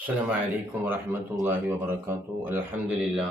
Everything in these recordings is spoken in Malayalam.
السلام عليكم ورحمة الله وبركاته الحمد لله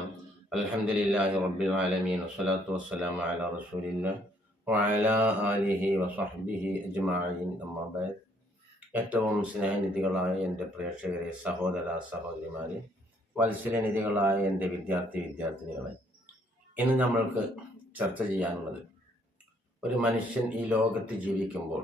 الحمد لله رب العالمين والصلاة والسلام على رسول الله وعلى آله وصحبه أجمعين أما بعد ഏറ്റവും സ്നേഹനിധികളായ എൻ്റെ പ്രേക്ഷകരെ സഹോദര സഹോദരിമാരെ വത്സരനിധികളായ എൻ്റെ വിദ്യാർത്ഥി വിദ്യാർത്ഥിനികളെ ഇന്ന് നമ്മൾക്ക് ചർച്ച ചെയ്യാനുള്ളത് ഒരു മനുഷ്യൻ ഈ ലോകത്ത് ജീവിക്കുമ്പോൾ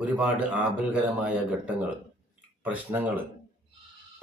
ഒരുപാട് ആപൽകരമായ ഘട്ടങ്ങൾ പ്രശ്നങ്ങൾ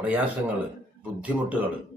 പ്രയാസങ്ങൾ ബുദ്ധിമുട്ടുകൾ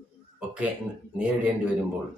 ഒക്കെ നേരിടേണ്ടി വരുമ്പോൾ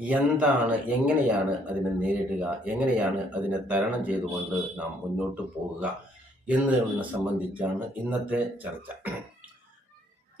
എന്താണ് എങ്ങനെയാണ് അതിനെ നേരിടുക എങ്ങനെയാണ് അതിനെ തരണം ചെയ്തുകൊണ്ട് നാം മുന്നോട്ട് പോവുക എന്നതിനെ സംബന്ധിച്ചാണ് ഇന്നത്തെ ചർച്ച.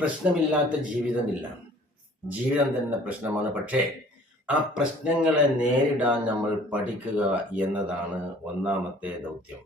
പ്രശ്നമില്ലാത്ത ജീവിതമില്ല. ജീവിതം തന്നെ പ്രശ്നമാണ്. പക്ഷേ ആ പ്രശ്നങ്ങളെ നേരിടാൻ നമ്മൾ പഠിക്കുക എന്നതാണ് ഒന്നാമത്തെ ദൗത്യം.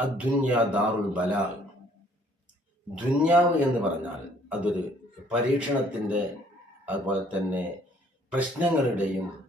അദ്ദുന്യ ദാറുൽ ബലാ ദുന്യാവ് എന്ന് പറഞ്ഞാൽ അതൊരു പരീക്ഷണത്തിന്റെ അതുപോലെ തന്നെ പ്രശ്നങ്ങളുടെയും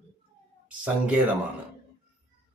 സങ്കേതമാണ്.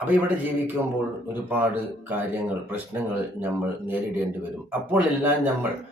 അപ്പോൾ ഇവിടെ ജീവിക്കുമ്പോൾ ഒരുപാട് കാര്യങ്ങൾ പ്രശ്നങ്ങൾ നമ്മൾ നേരിടേണ്ടി വരും. അപ്പോഴെല്ലാം നമ്മൾ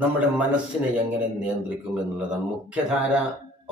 നമ്മുടെ മനസ്സിനെ എങ്ങനെ നിയന്ത്രിക്കും എന്നുള്ളതാണ് മുഖ്യധാര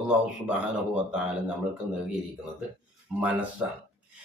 അള്ളാഹു സുബാനുഭവത്താല നമ്മൾക്ക് നൽകിയിരിക്കുന്നത് മനസ്സാണ്.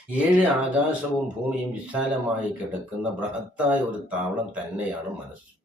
ഏഴ് ആകാശവും ഭൂമിയും വിശാലമായി കിടക്കുന്ന ബൃഹത്തായ ഒരു താവളം തന്നെയാണ് മനസ്സ്.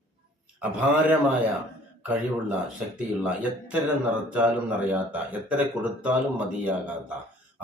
അപാരമായ കഴിവുള്ള ശക്തിയുള്ള എത്ര നിറച്ചാലും നിറയാത്ത എത്ര കൊടുത്താലും മതിയാകാത്ത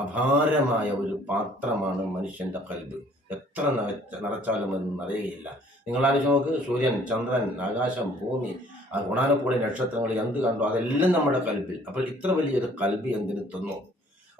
അപാരമായ ഒരു പാത്രമാണ് മനുഷ്യന്റെ കൽബ്. എത്ര നിറച്ച നിറച്ചാലും അത് നിറയുകയില്ല. നിങ്ങൾ ആലോചിച്ച് നോക്ക് സൂര്യൻ ചന്ദ്രൻ ആകാശം ഭൂമി ആ ഗുണാനുകൂടി നക്ഷത്രങ്ങൾ എന്ത് കണ്ടു അതെല്ലാം നമ്മുടെ കൽബിൽ. അപ്പോൾ ഇത്ര വലിയൊരു കൽബി എന്തിനു തന്നു?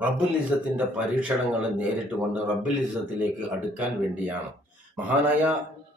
റബ്ബുൽ ഇസത്തിന്റെ പരീക്ഷണങ്ങൾ നേരിട്ടുകൊണ്ട് റബ്ബുൽ ഇസത്തിലേക്ക് അടുക്കാൻ വേണ്ടിയാണ്. മഹാനായ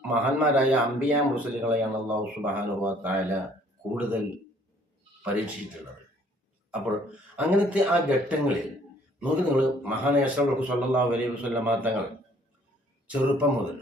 മഹാന്മാരായ അമ്പിയ മുസ്ലിങ്ങളെയാണ് അള്ളാഹു സുബാനുഭവ താല കൂടുതൽ പരീക്ഷിച്ചിട്ടുള്ളത്. അപ്പോൾ അങ്ങനത്തെ ആ ഘട്ടങ്ങളിൽ നോക്കി നിങ്ങൾ മഹാനായ സ്വല്ലാ അലൈഹി വസ്ലമാ തങ്ങൾ ചെറുപ്പം മുതൽ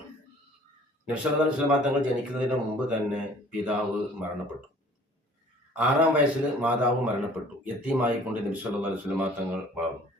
നബ്സല്ലാ വസ്ലമാ തങ്ങൾ ജനിക്കുന്നതിന് മുമ്പ് തന്നെ പിതാവ് മരണപ്പെട്ടു. ആറാം വയസ്സിൽ മാതാവ് മരണപ്പെട്ടു. യത്തീമായിക്കൊണ്ട് നബി സ്വലമാങ്ങൾ തങ്ങൾ വളർന്നു.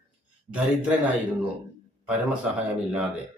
ദരിദ്രനായിരുന്നു. പരമസഹായമില്ലാതെ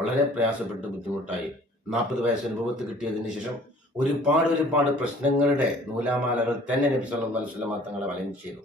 വളരെ പ്രയാസപ്പെട്ട് ബുദ്ധിമുട്ടായി. നാൽപ്പത് വയസ്സ് അനുഭവത്ത് കിട്ടിയതിന് ശേഷം ഒരുപാട് ഒരുപാട് പ്രശ്നങ്ങളുടെ നൂലാമാലകൾ തന്നെ നബി സല്ലാ അലൈഹി വസല്ലമ തങ്ങളെ വലയം ചെയ്തു.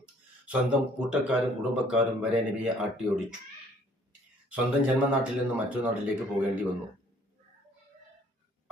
സ്വന്തം കൂട്ടക്കാരും കുടുംബക്കാരും വരെ നബിയെ ആട്ടിയോടിച്ചു. സ്വന്തം ജന്മനാട്ടിൽ നിന്ന് മറ്റൊരു നാട്ടിലേക്ക് പോകേണ്ടി വന്നു.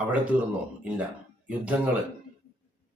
അവിടെ തീർന്നോ? ഇല്ല. യുദ്ധങ്ങൾ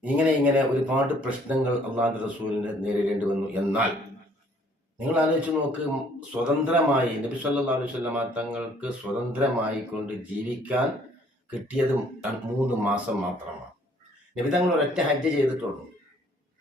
ഇങ്ങനെ ഇങ്ങനെ ഒരുപാട് പ്രശ്നങ്ങൾ അള്ളാഹു റസൂലിന് നേരിടേണ്ടി വന്നു. എന്നാൽ നിങ്ങൾ ആലോചിച്ച് നോക്ക് സ്വതന്ത്രമായി നബി സല്ലാ അലൈഹി വസല്ലമ തങ്ങൾക്ക് സ്വതന്ത്രമായി കൊണ്ട് ജീവിക്കാൻ കിട്ടിയതും മൂന്ന് മാസം മാത്രമാണ്. നബി തങ്ങൾ ഒരൊറ്റ ഹജ്ജ് ചെയ്തിട്ടുള്ളൂ.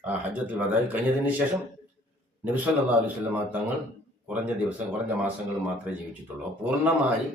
ആ ഹജ്ജത്തിൽ അതായത് കഴിഞ്ഞതിന് ശേഷം നബി സല്ലാ അലൈഹി സ്വലമ തങ്ങൾ കുറഞ്ഞ ദിവസം കുറഞ്ഞ മാസങ്ങൾ മാത്രമേ ജീവിച്ചിട്ടുള്ളൂ. പൂർണമായി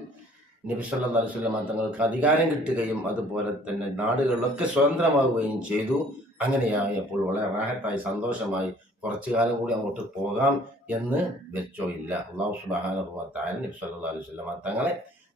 നബി സല്ലാ അലൈഹി തങ്ങൾക്ക് അധികാരം കിട്ടുകയും അതുപോലെ തന്നെ നാടുകളിലൊക്കെ സ്വതന്ത്രമാവുകയും ചെയ്തു. അങ്ങനെയായപ്പോൾ വളരെ റാഹത്തായി സന്തോഷമായി കുറച്ചു കാലം കൂടി അങ്ങോട്ട് പോകാം എന്ന് വെച്ചോ ഇല്ല. അള്ളാഹു സുബാനുഭവത്തായ നബി സല്ലാ അലൈഹി തങ്ങളെ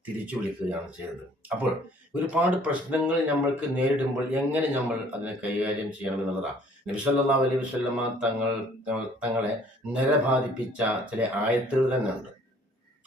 തിരിച്ചു വിളിക്കുകയാണ് ചെയ്തത് അപ്പോൾ ഒരുപാട് പ്രശ്നങ്ങൾ നമ്മൾക്ക് നേരിടുമ്പോൾ എങ്ങനെ നമ്മൾ അതിനെ കൈകാര്യം ചെയ്യണം എന്നുള്ളതാണ് നബി സല്ലാ അലൈഹി വസ്ലമ തങ്ങൾ തങ്ങളെ നിരബാധിപ്പിച്ച ചില ആയത്തുകൾ തന്നെ ഉണ്ട്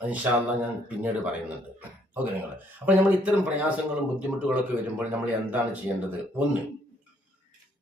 ഇൻഷാല്ല ഞാൻ പിന്നീട് പറയുന്നുണ്ട്. ഓക്കെ നിങ്ങൾ അപ്പോൾ നമ്മൾ ഇത്തരം പ്രയാസങ്ങളും ബുദ്ധിമുട്ടുകളൊക്കെ വരുമ്പോൾ നമ്മൾ എന്താണ് ചെയ്യേണ്ടത്? ഒന്ന്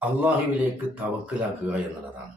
അള്ളാഹുവിലേക്ക് തവക്കിലാക്കുക എന്നുള്ളതാണ്.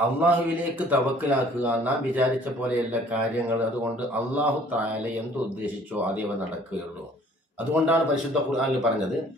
അള്ളാഹുവിലേക്ക് തവക്കിലാക്കുക നാം വിചാരിച്ച പോലെയല്ല കാര്യങ്ങൾ. അതുകൊണ്ട് അള്ളാഹു തായാല എന്ത് ഉദ്ദേശിച്ചോ അതേ അവ നടക്കുകയുള്ളൂ. അതുകൊണ്ടാണ് പരിശുദ്ധ ഖുർആനിൽ പറഞ്ഞത്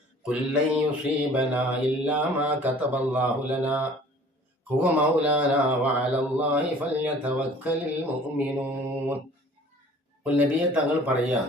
തങ്ങൾ പറയാ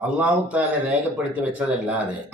അള്ളാഹു താല രേഖപ്പെടുത്തി വെച്ചതല്ലാതെ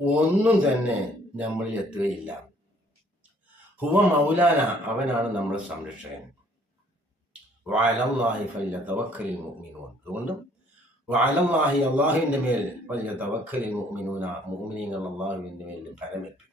ഒന്നും തന്നെ നമ്മളിൽ എത്തുകയില്ല. ഹുവ മൗലാന അവനാണ് നമ്മുടെ സംരക്ഷകൻ. അതുകൊണ്ട് വാലല്ലാഹി അള്ളാഹുവിന്റെ മേൽ വലിയ തവക്കലിൽ മുഹ്മിനൂന മുഅ്മിനീങ്ങൾ അള്ളാഹുവിന്റെ മേൽ ഫലമേൽപ്പിക്കും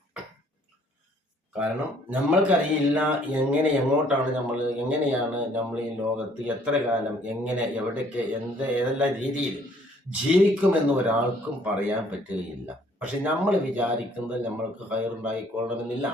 കാരണം നമ്മൾക്കറിയില്ല എങ്ങനെ എങ്ങോട്ടാണ് നമ്മൾ എങ്ങനെയാണ് നമ്മൾ ഈ ലോകത്ത് എത്ര കാലം എങ്ങനെ എവിടേക്ക് എന്ത് ഏതെല്ലാം രീതിയിൽ ജീവിക്കുമെന്ന് ഒരാൾക്കും പറയാൻ പറ്റുകയില്ല. പക്ഷെ നമ്മൾ വിചാരിക്കുന്നത് നമ്മൾക്ക് ഹയറുണ്ടായിക്കൊള്ളണമെന്നില്ല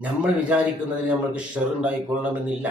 നമ്മൾ വിചാരിക്കുന്നതിൽ നമ്മൾക്ക് ഷെറുണ്ടായിക്കൊള്ളണമെന്നില്ല.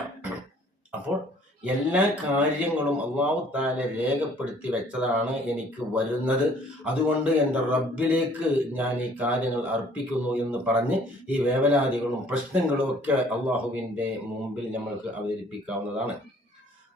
അപ്പോൾ എല്ലാ കാര്യങ്ങളും അള്ളാഹു താല രേഖപ്പെടുത്തി വെച്ചതാണ് എനിക്ക് വരുന്നത്. അതുകൊണ്ട് എന്റെ റബ്ബിലേക്ക് ഞാൻ ഈ കാര്യങ്ങൾ അർപ്പിക്കുന്നു എന്ന് പറഞ്ഞ് ഈ വേവലാതികളും പ്രശ്നങ്ങളും ഒക്കെ അള്ളാഹുവിന്റെ മുമ്പിൽ നമ്മൾക്ക് അവതരിപ്പിക്കാവുന്നതാണ്.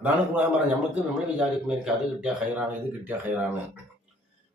അതാണ് ഖുർആൻ പറഞ്ഞത്. നമുക്ക് നമ്മൾ വിചാരിക്കും എനിക്ക് അത് കിട്ടിയ ഹൈറാണ് ഇത് കിട്ടിയ ഹൈറാണ്.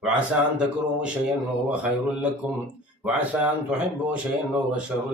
വാശാൻ തക്രൂ شيئا وهو خير لكم وعسى أن تحبوا شيئا وهو شر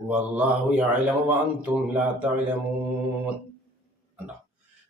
വല്ലാഹു യഅലമു يعلم ലാ തഅലമൂൻ. കണ്ടോ?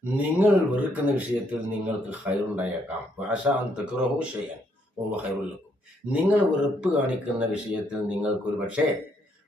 നിങ്ങൾ വെറുക്കുന്ന വിഷയത്തിൽ നിങ്ങൾക്ക് ഹൈറുണ്ടായേക്കാം വാശാൻ തക്രഹു ഷയൻ ഓവ ഖൈറുൽ ലക്കും. നിങ്ങൾ വെറുപ്പ് കാണിക്കുന്ന വിഷയത്തിൽ നിങ്ങൾക്കൊരു പക്ഷേ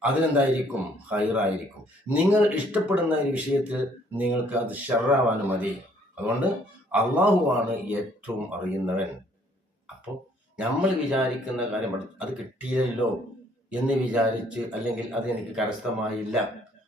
അതിനെന്തായിരിക്കും? ഹൈറായിരിക്കും നിങ്ങൾ ഇഷ്ടപ്പെടുന്ന ഒരു വിഷയത്തിൽ നിങ്ങൾക്ക് അത് ഷെറാവാനും മതി. അതുകൊണ്ട് അള്ളാഹുവാണ് ഏറ്റവും അറിയുന്നവൻ. അപ്പോൾ നമ്മൾ വിചാരിക്കുന്ന കാര്യം അത് കിട്ടിയില്ലല്ലോ എന്ന് വിചാരിച്ച് അല്ലെങ്കിൽ അത് എനിക്ക് കരസ്ഥമായില്ല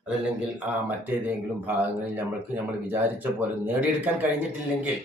അതല്ലെങ്കിൽ ആ മറ്റേതെങ്കിലും ഭാഗങ്ങളിൽ നമ്മൾക്ക് നമ്മൾ വിചാരിച്ച പോലെ നേടിയെടുക്കാൻ കഴിഞ്ഞിട്ടില്ലെങ്കിൽ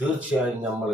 തീർച്ചയായും നമ്മൾ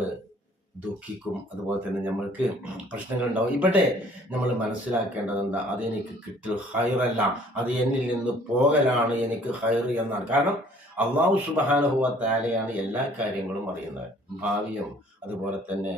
ദുഃഖിക്കും. അതുപോലെ തന്നെ നമ്മൾക്ക് പ്രശ്നങ്ങൾ ഉണ്ടാവും. ഇവിടെ നമ്മൾ മനസ്സിലാക്കേണ്ടത് എന്താ? അത് എനിക്ക് കിട്ടൽ ഹൈറല്ല അത് എന്നിൽ നിന്ന് പോകലാണ് എനിക്ക് ഹൈർ എന്നാണ്. കാരണം അള്ളാഹു സുബാനുഭവ താലയാണ് എല്ലാ കാര്യങ്ങളും അറിയുന്നത്. ഭാവിയും അതുപോലെ തന്നെ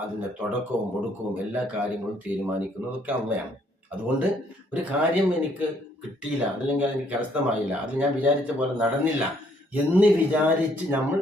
അതിന്റെ തുടക്കവും ഒടുക്കവും എല്ലാ കാര്യങ്ങളും തീരുമാനിക്കുന്നതൊക്കെ അമ്മയാണ്. അതുകൊണ്ട് ഒരു കാര്യം എനിക്ക് കിട്ടിയില്ല അതല്ലെങ്കിൽ അതെനിക്ക് കരസ്ഥമായില്ല അത് ഞാൻ വിചാരിച്ച പോലെ നടന്നില്ല എന്ന് വിചാരിച്ച് നമ്മൾ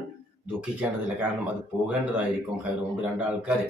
ദുഃഖിക്കേണ്ടതില്ല. കാരണം അത് പോകേണ്ടതായിരിക്കും ഹൈർ മുമ്പ് രണ്ടാൾക്കാർ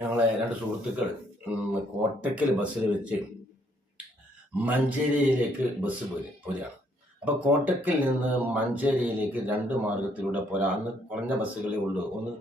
ഞങ്ങളെ രണ്ട് സുഹൃത്തുക്കൾ കോട്ടക്കൽ ബസ്സിൽ വെച്ച് മഞ്ചേരിയിലേക്ക് ബസ് പോയി പോരുകയാണ്. അപ്പോൾ കോട്ടക്കൽ നിന്ന് മഞ്ചേരിയിലേക്ക് രണ്ട് മാർഗത്തിലൂടെ പോരാ. അന്ന് കുറഞ്ഞ ബസ്സുകളേ ഉള്ളൂ ഒന്ന്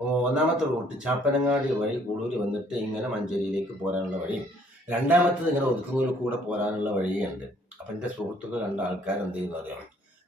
ഒന്നാമത്തെ റൂട്ട് ചാപ്പനങ്ങാടി വഴി കൂടൂര് വന്നിട്ട് ഇങ്ങനെ മഞ്ചേരിയിലേക്ക് പോരാനുള്ള വഴിയും രണ്ടാമത്തത് ഇങ്ങനെ ഒതുക്കുന്നതിൽ കൂടെ പോരാനുള്ള വഴിയുണ്ട്. അപ്പം എന്റെ സുഹൃത്തുക്കൾ കണ്ട ആൾക്കാർ എന്ത് ചെയ്യുന്നു അറിയാം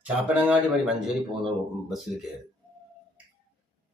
ചാപ്പനങ്ങാടി വഴി മഞ്ചേരി പോകുന്ന ബസ്സിൽ കയറി.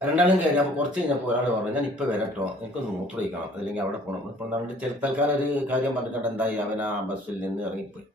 രണ്ടാളും കയറി. അപ്പോൾ കുറച്ച് കഴിഞ്ഞപ്പോൾ ഒരാൾ പറഞ്ഞു ഞാൻ ഇപ്പോൾ വരട്ടോ എനിക്കൊന്ന് മൂത്രമൊഴിക്കണം അല്ലെങ്കിൽ അവിടെ പോകണം ഇപ്പോൾ നമ്മുടെ ചില തൽക്കാലം ഒരു കാര്യം പറഞ്ഞിട്ട് എന്തായി? അവൻ ആ ബസ്സിൽ നിന്ന് ഇറങ്ങിപ്പോയി.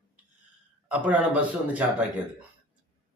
അപ്പോഴാണ് ബസ് ഒന്ന് ചാട്ടാക്കിയത്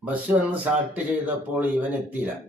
ബസ് വന്ന് സ്റ്റാർട്ട് ചെയ്തപ്പോൾ ഇവൻ എത്തിയില്ല.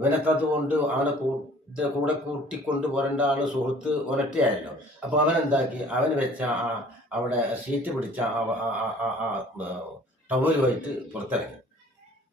ഇവൻ എത്താത്തത് കൊണ്ട് ആളെ കൂടെ കൂടെ കൂട്ടിക്കൊണ്ട് പോരേണ്ട ആൾ സുഹൃത്ത് ഒരറ്റയായല്ലോ. അപ്പൊ അവൻ എന്താക്കി അവൻ വെച്ച ആ അവിടെ സീറ്റ് പിടിച്ച ടവലുമായിട്ട് പുറത്തിറങ്ങി.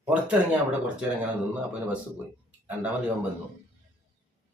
പുറത്തിറങ്ങി അവിടെ കുറച്ചു നേരം ഇങ്ങനെ നിന്ന് അപ്പൊ ബസ് പോയി. രണ്ടാമത് ഇവൻ വന്നു.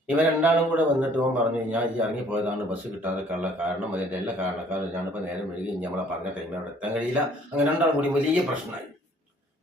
ഇവൻ രണ്ടാളും കൂടെ വന്നിട്ട് ഇവൻ പറഞ്ഞു ഞാൻ ഈ ഇറങ്ങിപ്പോയതാണ് ബസ് കിട്ടാതെ ഉള്ള കാരണം അതിന്റെ എല്ലാ കാരണക്കാരും ഞാനിപ്പോൾ നേരം വഴുകി നമ്മളെ പറഞ്ഞ ടൈമിൽ അവിടെ എത്താൻ കഴിയില്ല. അങ്ങനെ രണ്ടാളും കൂടി വലിയ പ്രശ്നമായി.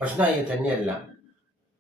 പ്രശ്നമായി തന്നെയല്ല.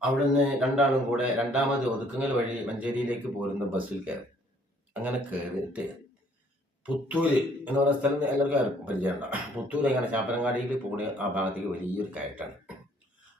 അവിടുന്ന് രണ്ടാളും കൂടെ രണ്ടാമത് ഒതുക്കങ്ങൾ വഴി മഞ്ചേരിയിലേക്ക് പോരുന്ന ബസ്സിൽ കയറി. അങ്ങനെ കയറിയിട്ട് പുത്തൂര് എന്ന് പറയുന്ന സ്ഥലം എല്ലാവർക്കും പരിചയം പരിചയമുണ്ടാവും പുത്തൂര് അങ്ങനെ ചാപ്പനങ്ങാടിയിൽ പോകുന്ന ആ ഭാഗത്തേക്ക് വലിയൊരു കയറ്റാണ്.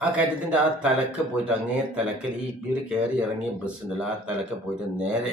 ആ കയറ്റത്തിന്റെ ആ തലക്ക് പോയിട്ട് അങ്ങേ തലക്കൽ ഈ ഇവർ കയറി ഇറങ്ങിയ ബസ് ഉണ്ടല്ലോ ആ തലക്ക് പോയിട്ട് നേരെ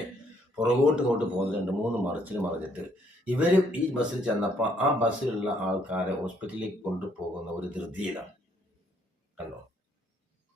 പുറകോട്ട് ഇങ്ങോട്ട് പോകുന്നുണ്ട് മൂന്ന് മറിച്ചിൽ മറിഞ്ഞിട്ട് ഇവർ ഈ ബസ്സിൽ ചെന്നപ്പോൾ ആ ബസ്സിലുള്ള ആൾക്കാരെ ഹോസ്പിറ്റലിലേക്ക് കൊണ്ടുപോകുന്ന ഒരു ധൃതിയിലാണ് കണ്ടോ?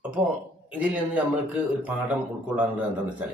അപ്പോൾ ഇതിൽ നിന്ന് നമ്മൾക്ക് ഒരു പാഠം ഉൾക്കൊള്ളാനുള്ളത് എന്താണെന്ന് വെച്ചാൽ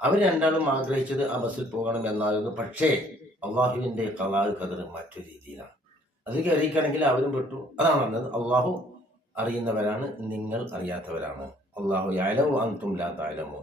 അവർ രണ്ടാളും ആഗ്രഹിച്ചത് ആ ബസ്സിൽ പോകണം എന്നായിരുന്നു. പക്ഷേ അള്ളാഹുവിന്റെ കലാൽ കതിർ മറ്റു രീതിയിലാണ്. അത് കയറിക്കണമെങ്കിൽ അവരും പെട്ടു. അതാണ് പറഞ്ഞത്. അള്ളാഹു അറിയുന്നവരാണ് നിങ്ങൾ അറിയാത്തവരാണ്. അള്ളാഹു യാലമോ അന്തും ലാ താലമോ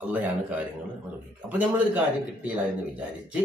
അള്ളയാണ് കാര്യങ്ങൾ നിർവഹിക്കുക. അപ്പം നമ്മളൊരു കാര്യം കിട്ടിയില്ല എന്ന് വിചാരിച്ച്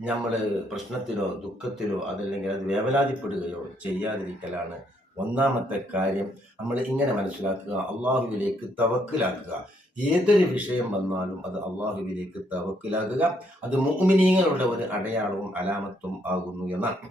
നമ്മൾ പ്രശ്നത്തിലോ ദുഃഖത്തിലോ അതല്ലെങ്കിൽ അത് വേവലാതിപ്പെടുകയോ ചെയ്യാതിരിക്കലാണ് ഒന്നാമത്തെ കാര്യം നമ്മൾ ഇങ്ങനെ മനസ്സിലാക്കുക അള്ളാഹുവിലേക്ക് തവക്കിലാക്കുക. ഏതൊരു വിഷയം വന്നാലും അത് അള്ളാഹുവിലേക്ക് തവക്കിലാക്കുക അത് മുഅ്മിനീങ്ങളുടെ ഒരു അടയാളവും അലാമത്തും ആകുന്നു എന്നാണ്.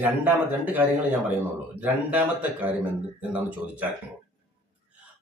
രണ്ടാമത്തെ രണ്ട് കാര്യങ്ങൾ ഞാൻ പറയുന്നുള്ളൂ. രണ്ടാമത്തെ കാര്യം എന്ത് എന്താണെന്ന് ചോദിച്ചാൽ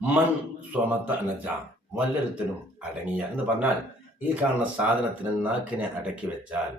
മൺ സ്വമത്ത നജ വല്ലൊരുത്തനും അടങ്ങിയ എന്ന് പറഞ്ഞാൽ ഈ കാണുന്ന സാധനത്തിന് നാക്കിനെ അടക്കി വെച്ചാൽ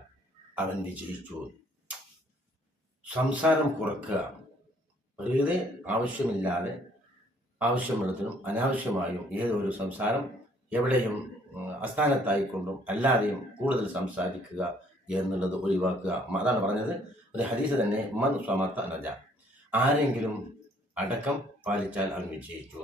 അവൻ വിജയിച്ചു. സംസാരം കുറക്കുക. വെറുതെ ആവശ്യമില്ലാതെ ആവശ്യമുള്ളതിനും അനാവശ്യമായും ഏതൊരു സംസാരം എവിടെയും അസ്ഥാനത്തായിക്കൊണ്ടും അല്ലാതെയും കൂടുതൽ സംസാരിക്കുക എന്നുള്ളത് ഒഴിവാക്കുക. അതാണ് പറഞ്ഞത്. ഒരു ഹദീസ് തന്നെ മൻ സ്വമത്ത നജ. ആരെങ്കിലും അടക്കം പാലിച്ചാൽ അവൻ വിജയിച്ചു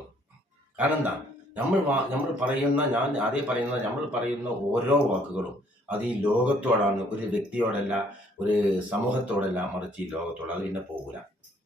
കാരണം എന്താ? നമ്മൾ നമ്മൾ പറയുന്ന ഞാൻ ആദ്യം പറയുന്ന നമ്മൾ പറയുന്ന ഓരോ വാക്കുകളും അത് ഈ ലോകത്തോടാണ്. ഒരു വ്യക്തിയോടല്ല ഒരു സമൂഹത്തോടല്ല മറിച്ച് ഈ ലോകത്തോട്. അത് പിന്നെ പോകൂല.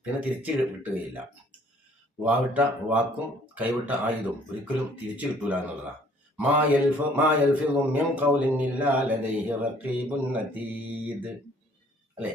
പിന്നെ തിരിച്ചു കിട്ടുകയില്ല. വാവിട്ട വാക്കും കൈവിട്ട ആയുധവും ഒരിക്കലും തിരിച്ചു കിട്ടൂല എന്നുള്ളതാണ് ഇല്ലാ ലദൈഹി അല്ലേ?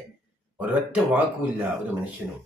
ഒരൊറ്റ വാക്കുമില്ല ഒരു മനുഷ്യനും.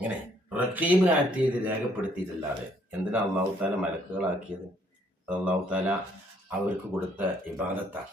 ഇങ്ങനെ റക്കീബ് ആറ്റീത് രേഖപ്പെടുത്തിയിട്ടില്ലാതെ എന്തിനാ അള്ളാഹു താല മലക്കുകളാക്കിയത്? അള്ളാഹു താല അവർക്ക് കൊടുത്ത ഇബാദത്താണ്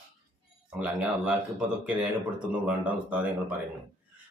നമ്മൾ അങ്ങനെ അള്ളാഹ്ക്ക് ഇപ്പോൾ അതൊക്കെ രേഖപ്പെടുത്തുന്നു വേണ്ട ഉസ്താദ് ഞങ്ങൾ പറയുന്നു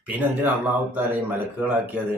പിന്നെ എന്തിനാ അള്ളാഹുത്താലെ താല മലക്കുകളാക്കിയത്?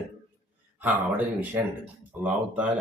ആ അവിടെ ഒരു വിഷയമുണ്ട്. അള്ളാഹുത്താല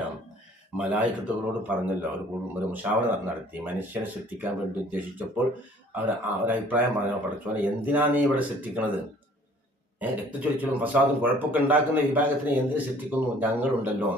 മലായിക്കത്തുകളോട് പറഞ്ഞല്ലോ അവർ ഒരു മുഷാവന നടത്തി. മനുഷ്യനെ സൃഷ്ടിക്കാൻ വേണ്ടി ഉദ്ദേശിച്ചപ്പോൾ അവർ ഒരഭിപ്രായം പറഞ്ഞു പഠിച്ചോനെ എന്തിനാ നീ ഇവിടെ സൃഷ്ടിക്കണത്? ഏഹ് രക്തച്ചൊരിച്ചിലും പ്രസാദും കുഴപ്പമൊക്കെ ഉണ്ടാക്കുന്ന വിഭാഗത്തിനെ എന്തിനു സൃഷ്ടിക്കുന്നു? ഞങ്ങളുണ്ടല്ലോ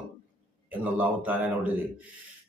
എന്ന് അള്ളാഹു താലാനോട്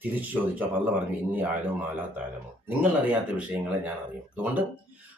തിരിച്ചു ചോദിച്ചു. അപ്പോൾ അല്ല പറഞ്ഞു ഇനി ആലോ മാലാ താലമോ നിങ്ങൾ അറിയാത്ത വിഷയങ്ങളെ ഞാൻ അറിയും അതുകൊണ്ട്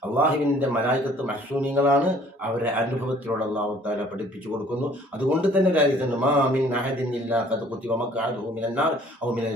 അള്ളാഹുവിന്റെ മലായിക്കത്ത് മഹസൂനികളാണ് അവരെ അനുഭവത്തിലൂടെ അള്ളാഹു താല പഠിപ്പിച്ചു കൊടുക്കുന്നു. അതുകൊണ്ട് തന്നെ രാജ്യത്തുണ്ട് മാമിൻ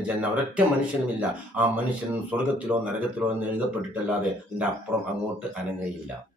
ജന്ന. ഒരൊറ്റ മനുഷ്യനുമില്ല. ആ മനുഷ്യൻ സ്വർഗത്തിലോ നരകത്തിലോ എന്ന് എഴുതപ്പെട്ടിട്ടല്ലാതെ അതിന്റെ അപ്പുറം അങ്ങോട്ട് അനങ്ങയില്ല.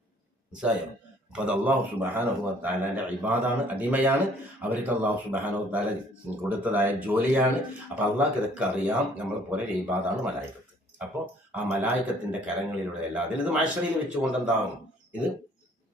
മനസ്സിലായോ? അപ്പോൾ അത് അള്ളാഹു സുബാനഹു താലാന്റെ ഇബാദാണ് അടിമയാണ്. അവർക്ക് അള്ളാഹു സുബാനഹു താല കൊടുത്തതായ ജോലിയാണ്. അപ്പോൾ അള്ളാഹ്ക്ക് ഇതൊക്കെ അറിയാം. നമ്മളെ പോലെ ഇബാദാണ് മലായിക്കത്ത് അപ്പോൾ ആ മലായിക്കത്തിന്റെ കരങ്ങളിലൂടെ എല്ലാം അതിൽ ഇത് മാഷറിയിൽ വെച്ചുകൊണ്ട് എന്താകും ഇത്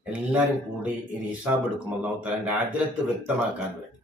എല്ലാവരും കൂടി ഒരു ഹിസാബ് എടുക്കും. അള്ളാഹു താലാന്റെ ആദ്യത്ത് വ്യക്തമാക്കാൻ വേണ്ടി.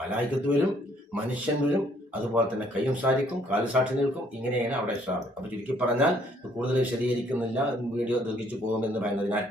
മലായിക്കത്ത് വരും മനുഷ്യൻ വരും അതുപോലെ തന്നെ കൈയും സാധിക്കും കാൽ സാക്ഷി നിൽക്കും. ഇങ്ങനെയാണ് അവിടെ ഹിസാബ്. അപ്പോൾ ചുരുക്കി പറഞ്ഞാൽ കൂടുതൽ വിശദീകരിക്കുന്നില്ല വീഡിയോ ദീർഘിച്ചു പോകുമെന്ന് പറയുന്നതിനാൽ.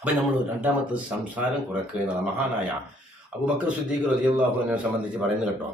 അപ്പം നമ്മൾ രണ്ടാമത്തെ സംസാരം കുറക്കുക എന്നുള്ള മഹാനായ അബൂബക്കർ സുദ്ദീഖ് റലിയല്ലാഹുവിനെ സംബന്ധിച്ച് പറയുന്നത് കേട്ടോ.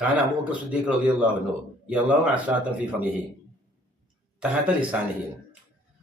കാന അബൂബക്കർ സുദ്ദീഖ് റലിയല്ലാഹുനു ഈ അള്ളാഹു അസാത്തം ഫി ഫമിഹി തഹത്ത ലിസാനിഹി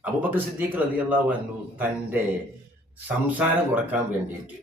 അബൂബക്കർ സിദ്ദീഖ് റലിയല്ലാഹു അന്നു തന്റെ സംസാരം കുറയ്ക്കാൻ വേണ്ടിയിട്ട്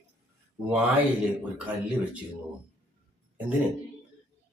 വായിൽ ഒരു കല്ല് വെച്ചിരുന്നു. എന്തിന്?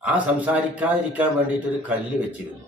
ആ സംസാരിക്കാതിരിക്കാൻ വേണ്ടിയിട്ട് ഒരു കല്ല് വെച്ചിരുന്നു.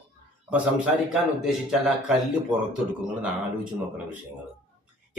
അപ്പൊ സംസാരിക്കാൻ ഉദ്ദേശിച്ചാൽ ആ കല്ല് പുറത്തെടുക്കും. നിങ്ങൾ ആലോചിച്ച് നോക്കണ വിഷയങ്ങൾ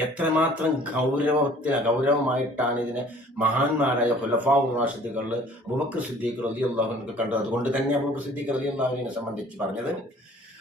എത്രമാത്രം ഗൗരവത്തെ ഗൗരവമായിട്ടാണ് ഇതിനെ മഹാന്മാരായ ഹുലഫാവ് വാഷിദുകളിൽ അബുബക്കർ സിദ്ദീഖ് റതി അള്ളാഹുനൊക്കെ കണ്ടത്. അതുകൊണ്ട് തന്നെ അബുബക്കർ സിദ്ദീഖ് റതി അള്ളാഹുവിനെ സംബന്ധിച്ച് പറഞ്ഞത്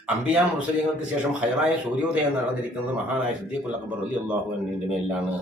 അമ്പിയാ മുസ്ലിങ്ങൾക്ക് ശേഷം ഹൈറായ സൂര്യോദയം നടന്നിരിക്കുന്നത് മഹാനായ സിദ്ദീഖുൽ അക്ബർ അലി അള്ളാഹുവിന്റെ മേലാണ്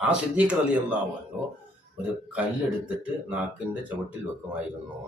ആ സിദ്ദീഖ് അലി അള്ളാഹു ഒരു കല്ലെടുത്തിട്ട് നാക്കിന്റെ ചുവട്ടിൽ വെക്കുമായിരുന്നു.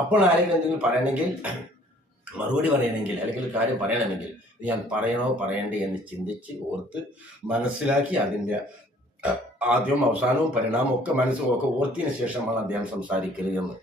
അപ്പോൾ ആരെങ്കിലും എന്തെങ്കിലും പറയണമെങ്കിൽ മറുപടി പറയണമെങ്കിൽ അല്ലെങ്കിൽ കാര്യം പറയണമെങ്കിൽ ഞാൻ പറയണോ പറയണ്ടേ എന്ന് ചിന്തിച്ച് ഓർത്ത് മനസ്സിലാക്കി അതിന്റെ ആദ്യവും അവസാനവും പരിണാമവും ഒക്കെ മനസ്സും ഒക്കെ ഓർത്തിയതിനു ശേഷമാണ് അദ്ദേഹം സംസാരിക്കരുത് എന്ന്.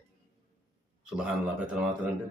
സുബാനുള്ള എത്ര എത്രമാത്രമുണ്ട്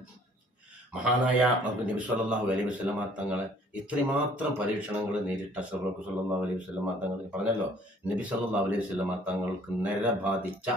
മഹാനായ നബി സല്ലല്ലാഹു അലൈഹി വസല്ലമ തങ്ങളെ ഇത്രമാത്രം പരീക്ഷണങ്ങൾ നേരിട്ട അഷറഫ് സല്ലാഹു അലൈഹി തങ്ങൾ പറഞ്ഞല്ലോ. നബി സല്ലല്ലാഹു അലൈഹി വസല്ലമ തങ്ങൾക്ക് നിര ബാധിച്ച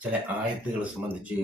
ചില ആയത്തുകളെ സംബന്ധിച്ച്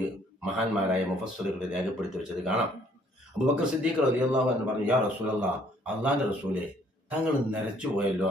മഹാന്മാരായ മുഫസ്സറുകൾ രേഖപ്പെടുത്തി വെച്ചത് കാണാം. അബൂബക്കർ സിദ്ദീഖ് റളിയല്ലാഹു എന്ന് പറഞ്ഞു യാ റസൂലല്ലാ അള്ളാഹിന്റെ റസൂലെ തങ്ങൾ നരച്ചു പോയല്ലോ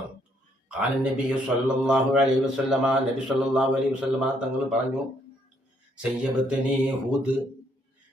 കാലൻ നബി സല്ലാഹു അലൈഹി വസ്ലമ നബി സല്ലാഹു അലൈഹി വസ്ലമ തങ്ങൾ പറഞ്ഞു സയ്യബത്തനി ഹൂദ്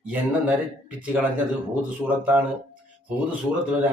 എന്നെ നരപ്പിച്ച് കളഞ്ഞത് ഹൂദ് സൂറത്താണ്. ഹൂദ് സൂറത്തിൽ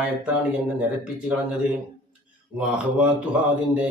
ആയത്താണ് എന്നെ നരപ്പിച്ച് കളഞ്ഞത്. വാഹവാത്തുഹാദിന്റെ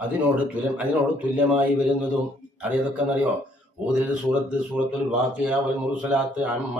അതിനോട് തുല്യം അതിനോട് തുല്യമായി വരുന്നതും അറിയതൊക്കെ എന്നറിയോ ഹൂദിൽ സൂറത്ത് സൂറത്തുൽ വാക്കിയ വൽ മുർസലാത്ത് അമ്മ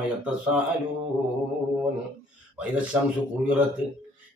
വൈദശംസു കുവിറത്ത്.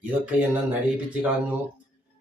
ഇതൊക്കെ എന്നെ നരയിപ്പിച്ച് കളഞ്ഞു.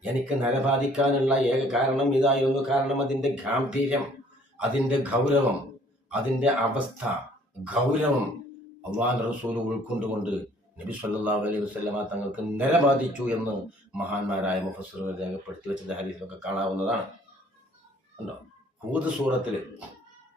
എനിക്ക് നരബാധിക്കാനുള്ള ഏക കാരണം ഇതായിരുന്നു. കാരണം അതിന്റെ ഗാംഭീര്യം അതിന്റെ ഗൗരവം അതിന്റെ അവസ്ഥ ഗൗരവം അള്ളാഹ് റസൂൽ ഉൾക്കൊണ്ടുകൊണ്ട് നബി സല്ലല്ലാഹു അലൈഹി വസല്ലമ തങ്ങൾക്ക് നരബാധിച്ചു എന്ന് മഹാന്മാരായ മുഫസറുകൾ രേഖപ്പെടുത്തി വെച്ചത് ഹരീസിലൊക്കെ കാണാവുന്നതാണ്. ഉണ്ടോ ഹൂദ് സൂറത്തിൽ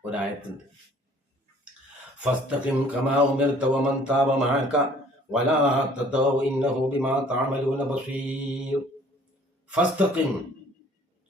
ഒരായത്തുണ്ട്. ഫസ്തഖിം കമാ ഉമിർത വമൻ താബ മഅക വലാ തതവ ഇന്നഹു ബിമാ തഅമലൂന ബസീർ. ഫസ്തഖിം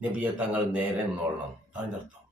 നബിയെ തങ്ങൾ നേരെ നിന്നോളണം. അതിന്റെ അർത്ഥം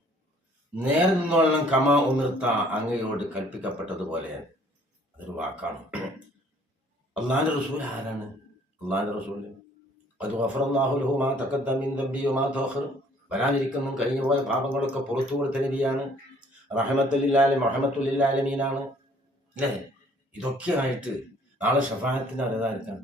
നേരെ നിന്നോളണം കമാ ഉമിർത്ത അങ്ങയോട് കൽപ്പിക്കപ്പെട്ടതുപോലെ അതൊരു വാക്കാണ്. അള്ളാഹിന്റെ റസൂൽ ആരാണ്? അള്ളാഹിന്റെ റസൂൽ അത് ഗഫറല്ലാഹു മാ തഖദ്ദമ മിൻ മാ തോഹർ വരാനിരിക്കുന്ന കഴിഞ്ഞു പോയ പാപങ്ങളൊക്കെ പുറത്തു കൊടുത്ത നബിയാണ്. റഹമത്തുലില്ലാലും റഹമത്തുലില്ലാലമീനാണ് അല്ലേ? ഇതൊക്കെ ആയിട്ട് നാളെ ഷഫാഹത്തിന്റെ അറിയതായിരിക്കണം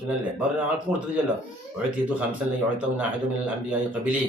സുനല്ലേ വേറെ ആൾക്ക് കൊടുത്തില്ലല്ലോ ഒഴത്തിയതു ഹംസല്ലേ ഒഴത്തവൻ അഹദുമിൽ അമ്പിയായി കബിലി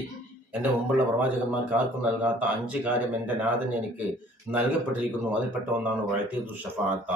എന്റെ മുമ്പുള്ള പ്രവാചകന്മാർക്ക് ആർക്കും നൽകാത്ത അഞ്ച് കാര്യം എന്റെ നാഥൻ എനിക്ക് നൽകപ്പെട്ടിരിക്കുന്നു. അതിൽപ്പെട്ട ഒന്നാണ് വഴത്തിയതു ഷഫാത്ത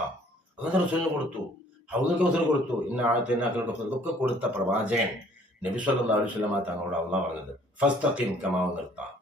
അങ്ങനെ റസൂലിന് കൊടുത്തു. ഹൗദുൽ കൗസർ കൊടുത്തു. ഇന്ന ആഴത്തെ കൗസർ ഇതൊക്കെ കൊടുത്ത പ്രവാചകൻ നബി സല്ലല്ലാഹു അലൈഹി വസല്ലമ തങ്ങളോട് അള്ളാഹ് പറഞ്ഞത്. ഫസ്തഖിം കമാവ് നിർത്താം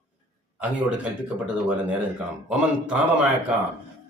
അങ്ങയോട് കൽപ്പിക്കപ്പെട്ടതുപോലെ നേരെ നിൽക്കണം ഒമൻ താപമായക്ക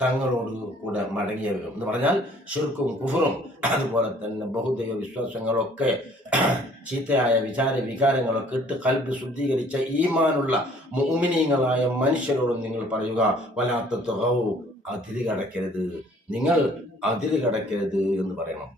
തങ്ങളോട് കൂടെ മടങ്ങിയവരും. എന്ന് പറഞ്ഞാൽ ശുർക്കും കുഫറും അതുപോലെ തന്നെ ബഹുദൈവ വിശ്വാസങ്ങളൊക്കെ ചീത്തയായ വിചാര വികാരങ്ങളൊക്കെ ഇട്ട് കൽബ് ശുദ്ധീകരിച്ച ഈമാനുള്ള മോമിനീങ്ങളായ മനുഷ്യരോടും നിങ്ങൾ പറയുക വല്ലാത്ത തുകവും അതിര് കടക്കരുത്. നിങ്ങൾ അതിര് കടക്കരുത് എന്ന് പറയണം.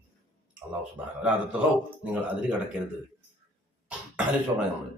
അള്ളാഹു സുബാന വല്ലാത്ത തുകവും നിങ്ങൾ അതിര് കടക്കരുത്. ആലോചിച്ച് നമ്മൾ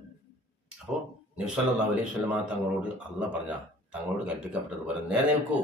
അപ്പോൾ നബ്സല്ലാ അലൈഹി സ്വലമ തങ്ങളോട് അല്ല പറഞ്ഞ തങ്ങളോട് കൽപ്പിക്കപ്പെട്ടതുപോലെ നേരെ നിൽക്കൂ.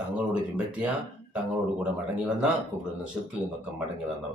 തങ്ങളോട് പിൻപറ്റിയ തങ്ങളോട് കൂടെ മടങ്ങി വന്ന കുബറിൽ ശിർക്കിൽ നിന്നൊക്കെ മടങ്ങി വന്ന.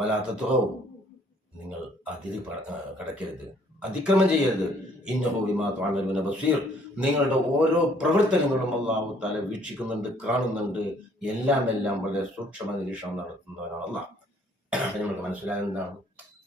വലാത്തത്വവും നിങ്ങൾ അതിരി കടക്കരുത്. അതിക്രമം ചെയ്യരുത്. ഇന്നഹു വിമാ താങ്കളുടെ ബസീർ. നിങ്ങളുടെ ഓരോ പ്രവർത്തനങ്ങളും അള്ളാഹു താല വീക്ഷിക്കുന്നുണ്ട് കാണുന്നുണ്ട്. എല്ലാം എല്ലാം വളരെ സൂക്ഷ്മ നിരീക്ഷണം നടത്തുന്നവനാണ് അപ്പം നമുക്ക് മനസ്സിലാകുന്നതാണ്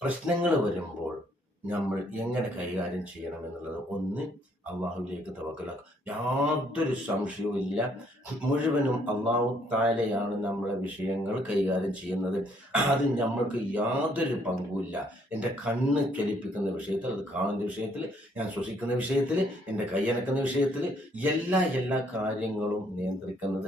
പ്രശ്നങ്ങൾ വരുമ്പോൾ നമ്മൾ എങ്ങനെ കൈകാര്യം ചെയ്യണം എന്നുള്ളത് ഒന്ന് അള്ളാഹുവിലേക്ക് തവക്കലാക്കുക. യാതൊരു സംശയവും ഇല്ല. മുഴുവനും അള്ളാഹു താലയാണ് നമ്മളെ വിഷയങ്ങൾ കൈകാര്യം ചെയ്യുന്നത്. അത് നമ്മൾക്ക് യാതൊരു പങ്കുമില്ല എന്റെ കണ്ണ് ചലിപ്പിക്കുന്ന വിഷയത്തിൽ അത് കാണുന്ന വിഷയത്തിൽ ഞാൻ ശ്വസിക്കുന്ന വിഷയത്തിൽ എന്റെ കൈയനക്കുന്ന വിഷയത്തിൽ എല്ലാ എല്ലാ കാര്യങ്ങളും നിയന്ത്രിക്കുന്നത്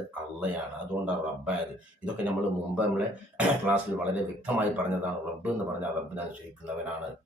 അള്ളയാണ്. അതുകൊണ്ടാണ് റബ്ബായത്. ഇതൊക്കെ നമ്മൾ മുമ്പ് നമ്മളെ ക്ലാസ്സിൽ വളരെ വ്യക്തമായി പറഞ്ഞതാണ്. റബ്ബ് എന്ന് പറഞ്ഞാൽ റബ്ബിനെ അനുസരിക്കുന്നവനാണ്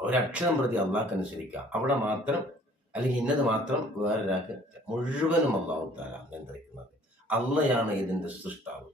ഒരക്ഷരം പ്രതി അള്ളാഹ്ക്ക് അനുസരിക്കുക. അവിടെ മാത്രം അല്ലെങ്കിൽ ഇന്നത് മാത്രം വേറൊരാൾക്ക് മുഴുവനും അള്ളാഹു നിയന്ത്രിക്കുന്നത്. അള്ളയാണ് ഇതിന്റെ സൃഷ്ടാവ്.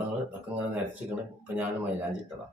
നിങ്ങൾ ഇതൊക്കെ ഇങ്ങനെ നരച്ചിക്കണേ. ഇപ്പം ഞാനും മൈലാഞ്ചിട്ടതാണ്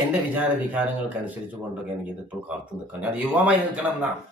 എന്റെ വിചാര വികാരങ്ങൾക്കനുസരിച്ച് കൊണ്ടൊക്കെ എനിക്ക് ഇതിപ്പോൾ കാത്തു നിൽക്കാം. ഞാൻ യുവമായി നിൽക്കണം എന്നാ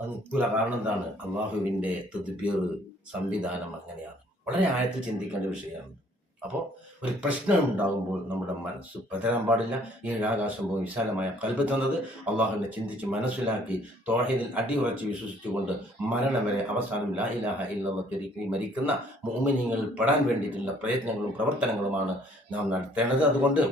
അത് കാരണം എന്താണ്? അള്ളാഹുവിന്റെ തെതുബിയർ സംവിധാനം അങ്ങനെയാണ്. വളരെ ആഴത്തിൽ ചിന്തിക്കേണ്ട വിഷയമാണ്. അപ്പോൾ ഒരു പ്രശ്നം ഉണ്ടാകുമ്പോൾ നമ്മുടെ മനസ്സ് പതരാൻ പാടില്ല. ഈ ആകാശം പോയി വിശാലമായ കൽബ് തന്നത് അള്ളാഹുവിനെ ചിന്തിച്ച് മനസ്സിലാക്കി തോഹീദിൽ അടിയുറച്ച് വിശ്വസിച്ചുകൊണ്ട് മരണം വരെ അവസാനം ലാ ഇലാഹ ഇല്ലെന്ന് ചൊരിക്കി മരിക്കുന്ന മോമിനിയങ്ങൾ പെടാൻ വേണ്ടിയിട്ടുള്ള പ്രയത്നങ്ങളും പ്രവർത്തനങ്ങളുമാണ് നാം നടത്തേണ്ടത്. അതുകൊണ്ട്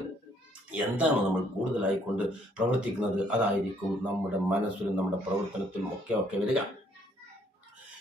എന്താണ് നമ്മൾ കൂടുതലായിക്കൊണ്ട് പ്രവർത്തിക്കുന്നത്? അതായിരിക്കും നമ്മുടെ മനസ്സിലും നമ്മുടെ പ്രവർത്തനത്തിലും ഒക്കെ ഒക്കെ വരിക.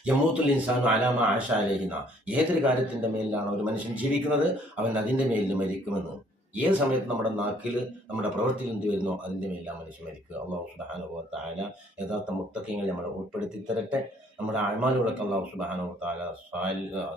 യമൂത്തുൽ ഇൻസാനു അലാമ ആശ അലേഹിന ഏതൊരു കാര്യത്തിന്റെ മേലിലാണ് ഒരു മനുഷ്യൻ ജീവിക്കുന്നത്? അവൻ അതിന്റെ മേലിൽ മരിക്കുമെന്ന്. ഏത് സമയത്ത് നമ്മുടെ നാക്കിൽ നമ്മുടെ പ്രവൃത്തിയിൽ എന്ത് വരുന്നോ അതിന്റെ മേലിലാണ് മനുഷ്യൻ മരിക്കുക. അള്ളാഹു സുബാനുഭവത്തായ യഥാർത്ഥ മുത്തക്കങ്ങൾ നമ്മൾ ഉൾപ്പെടുത്തി തരട്ടെ. നമ്മുടെ അഴമാലുകളൊക്കെ അള്ളാഹു സുബാനുഭവത്താല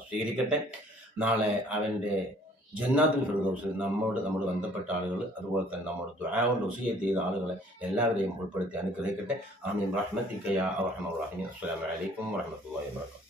സ്വീകരിക്കട്ടെ. നാളെ അവന്റെ ജന്നാത്തുൽ ഫിർദൗസ് നമ്മോട് നമ്മൾ ബന്ധപ്പെട്ട ആളുകൾ അതുപോലെ തന്നെ നമ്മുടെ ദുആ ഒസിയത്ത് ചെയ്ത ആളുകളെ എല്ലാവരെയും ഉൾപ്പെടുത്തി അനുഗ്രഹിക്കട്ടെ. ആമീൻ. റഹ്മത്തിക്കയ അറഹമുർ അസ്സാം അലൈക്കും വറഹ്മത്തുള്ളാഹി വബറകാതുഹു.